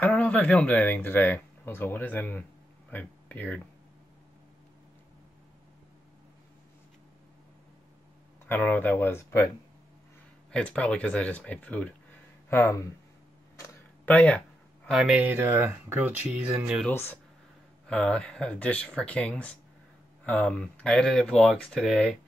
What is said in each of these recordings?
I don't know if I filmed anything today. Also, what is in my beard? I don't know what that was, but it's probably because I just made food. Um, but yeah, I made uh, grilled cheese and noodles, uh, a dish for kings. Um, I edited vlogs today,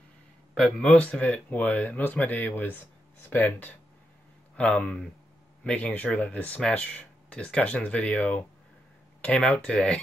but most of it was most of my day was spent um, making sure that the Smash discussions video came out today,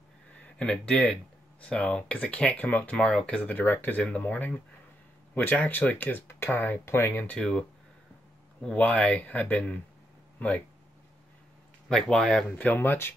and it did. So, because it can't come out tomorrow because of the direct is in the morning, which actually is kind of playing into why I've been like like why I haven't filmed much.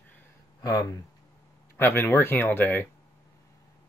Um, I've been working all day,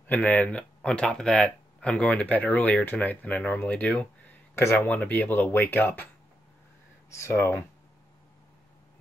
and then on top of that, I'm going to bed earlier tonight than I normally do because I want to be able to wake up. So,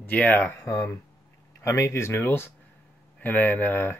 yeah, um, I made these noodles, and then uh,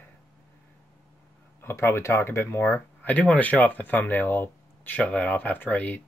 I'll probably talk a bit more. I do want to show off the thumbnail. I'll show that off after I eat.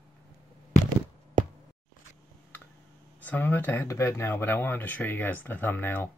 So I'm about to head to bed now, but I wanted to show you guys the thumbnail.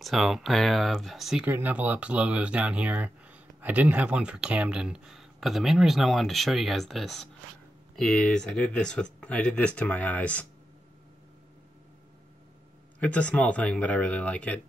So I have Secret Level Ups logos down here. I didn't have one for Camden, but the main reason I wanted to show you guys this is I did this with I did this to my eyes. It's a small thing, but I really like it.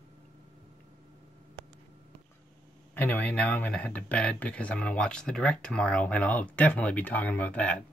Anyway, now I'm going to head to bed because I'm going to watch the direct tomorrow, and I'll definitely be talking about that.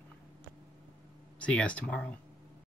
See you guys tomorrow.